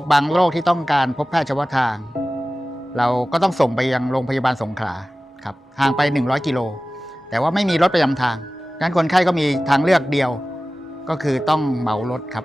คบางโรคที่ต้องการพบแพทย์เฉพาะทาง เราก็ต้องส่งไปยังโรงพยาบาลสงขลาครับห่างไป 100 กิโล แต่ว่าไม่มีรถประจำทางดังนั้นคนไข้ก็มีทางเลือกเดียว ก็คือต้องเหมารถครับ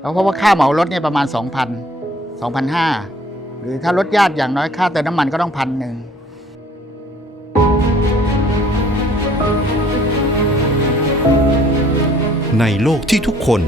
แล้วเพราะว่าค่าเหมารถเนี่ยประมาณ 2,000 2,500 หรือถ้ารถญาติอย่างน้อยค่าเติมน้ำมันก็ต้องพันหนึ่งในโลกที่ทุกคน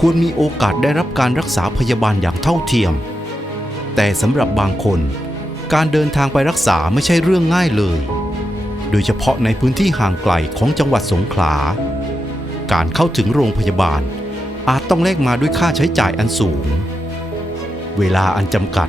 ควรมีโอกาสได้รับการรักษาพยาบาลอย่างเท่าเทียม แต่สำหรับบางคน การเดินทางไปรักษาไม่ใช่เรื่องง่ายเลย โดยเฉพาะในพื้นที่ห่างไกลของจังหวัดสงขลา การเข้าถึงโรงพยาบาล อาจต้องแลกมาด้วยค่าใช้จ่ายอันสูง เวลาอันจำกัด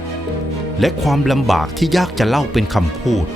และความลำบากที่ยากจะเล่าเป็นคำพูด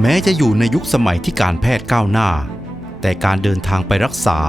แม้จะอยู่ในยุคสมัยที่การแพทย์ก้าวหน้า แต่การเดินทางไปรักษา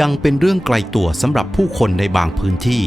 ยังเป็นเรื่องไกลตัวสำหรับผู้คนในบางพื้นที่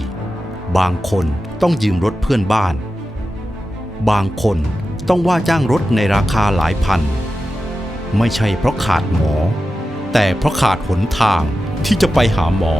บางคนต้องยืมรถเพื่อนบ้าน บางคนต้องว่าจ้างรถในราคาหลายพัน ไม่ใช่เพราะขาดหมอ แต่เพราะขาดหนทางที่จะไปหาหมอ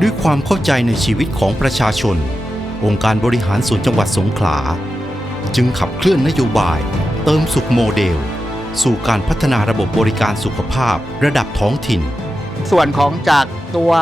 ด้วยความเข้าใจในชีวิตของประชาชน องค์การบริหารส่วนจังหวัดสงขลา จึงขับเคลื่อนนโยบาย เติมสุขโมเดล สู่การพัฒนาระบบบริการสุขภาพระดับท้องถิ่น ส่วนของจากตัว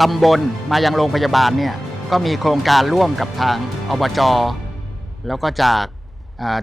ตำบลมายังโรงพยาบาลเนี่ยก็มีโครงการร่วมกับทางอบจแล้วก็จาก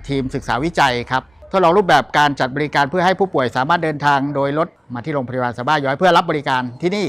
ทีมศึกษาวิจัยครับทดลองรูปแบบการจัดบริการเพื่อให้ผู้ป่วยสามารถเดินทางโดยรถมาที่โรงพยาบาลสบ้าย้อยเพื่อรับบริการที่นี่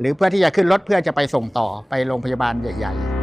หรือเพื่อที่จะขึ้นรถเพื่อจะไปส่งต่อไปโรงพยาบาลใหญ่ ๆ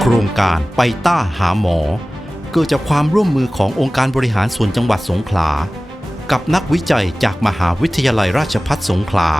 โครงการไปต้าหาหมอ เกิดจากความร่วมมือขององค์การบริหารส่วนจังหวัดสงขลา กับนักวิจัยจากมหาวิทยาลัยราชภัฏสงขลา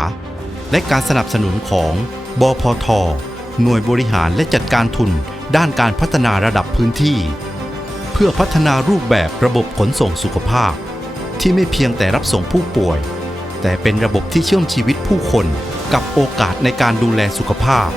และการสนับสนุนของบพท หน่วยบริหารและจัดการทุนด้านการพัฒนาระดับพื้นที่ เพื่อพัฒนารูปแบบระบบขนส่งสุขภาพ ที่ไม่เพียงแต่รับส่งผู้ป่วย แต่เป็นระบบที่เชื่อมชีวิตผู้คน กับโอกาสในการดูแลสุขภาพ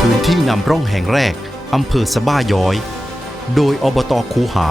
พื้นที่นำร่องแห่งแรกอำเภอสะบ้าย้อย โดยอบตคูหา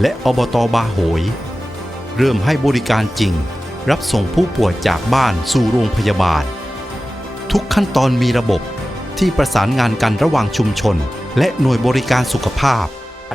และอบตบาโหย เริ่มให้บริการจริง รับส่งผู้ป่วยจากบ้านสู่โรงพยาบาล ทุกขั้นตอนมีระบบที่ประสานงานกันระหว่างชุมชน และหน่วยบริการสุขภาพ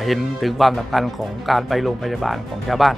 เห็นถึงความสำคัญของการไปโรงพยาบาลของชาวบ้าน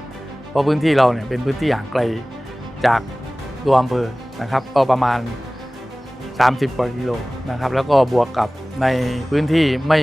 เพราะพื้นที่เราเนี่ยเป็นพื้นที่ห่างไกลจาก ตัวอำเภอนะครับก็ประมาณ 30 กว่ากิโลนะครับ แล้วก็บวกกับในพื้นที่ไม่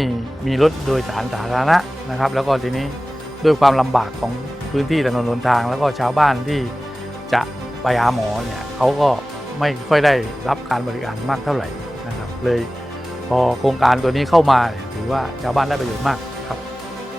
มีรถโดยสารสาธารณะนะครับ แล้วก็ทีนี้ด้วยความลำบากของพื้นที่ถนนหนทาง แล้วก็ชาวบ้านที่จะไปหาหมอเนี่ยเขาก็ไม่ค่อยได้รับการบริการมากเท่าไหร่นะครับ เลยพอโครงการตัวนี้เข้ามาถือว่าชาวบ้านได้ประโยชน์มากครับ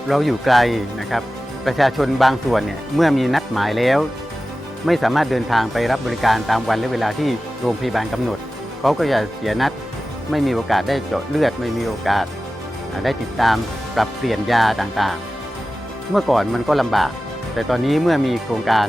เราอยู่ไกลนะครับ ประชาชนบางส่วนเนี่ยเมื่อมีนัดหมายแล้ว ไม่สามารถเดินทางไปรับบริการตามวันและเวลาที่โรงพยาบาลกำหนด เขาก็จะเสียนัด ไม่มีโอกาสได้เจาะเลือด ไม่มีโอกาสได้ติดตามปรับเปลี่ยนยาต่างๆ เมื่อก่อนมันก็ลำบาก แต่ตอนนี้เมื่อมีโครงการ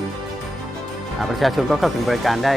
ประชาชนก็เข้าถึงบริการได้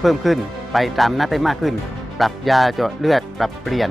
เพิ่มขึ้นไปตามนัดได้มากขึ้น ปรับยาเจาะเลือด ปรับเปลี่ยน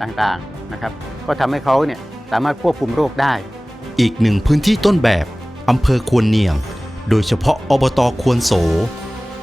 ต่างๆนะครับ ก็ทำให้เขาเนี่ยสามารถควบคุมโรคได้ อีกหนึ่งพื้นที่ต้นแบบอำเภอควรเนียง โดยเฉพาะอบตควรโส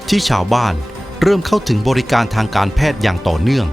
ที่ชาวบ้านเริ่มเข้าถึงบริการทางการแพทย์อย่างต่อเนื่อง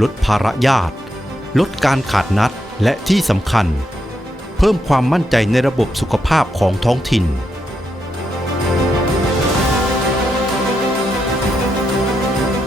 ลดภาระญาติ ลดการขาดนัดและที่สำคัญ เพิ่มความมั่นใจในระบบสุขภาพของท้องถิ่น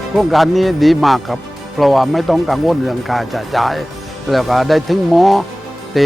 โครงการนี้ดีมากครับ เพราะว่าไม่ต้องกังวลเรื่องการจ่ายจ่าย แล้วก็ได้ถึงหมอเต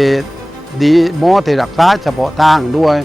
ดีหมอที่รักษาเฉพาะทางด้วย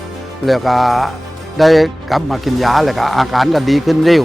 แล้วก็ได้กลับมากินยาแล้วก็อาการก็ดีขึ้นเร็ว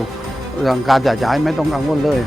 เรื่องการจ่ายจ่ายไม่ต้องกังวลเลย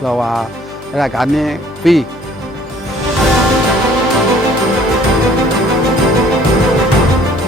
เราว่ารายการนี้ฟรี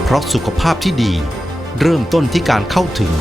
เพราะสุขภาพที่ดี เริ่มต้นที่การเข้าถึง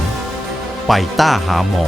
ไปต้าหาหมอ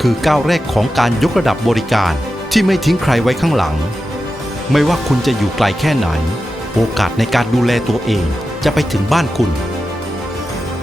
คือก้าวแรกของการยกระดับบริการที่ไม่ทิ้งใครไว้ข้างหลัง ไม่ว่าคุณจะอยู่ไกลแค่ไหน โอกาสในการดูแลตัวเองจะไปถึงบ้านคุณ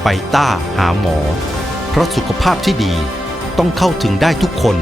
ไปต้าหาหมอ เพราะสุขภาพที่ดีต้องเข้าถึงได้ทุกคน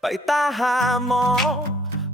ไปต้าหาหมอ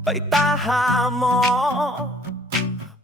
ไปต้าหาหมอ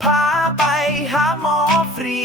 พาไปหาหมอฟรี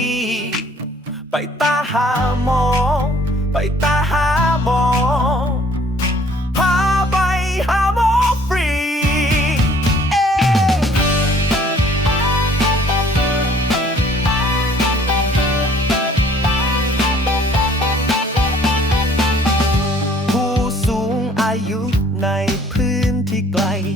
ไปต้าหาหมอ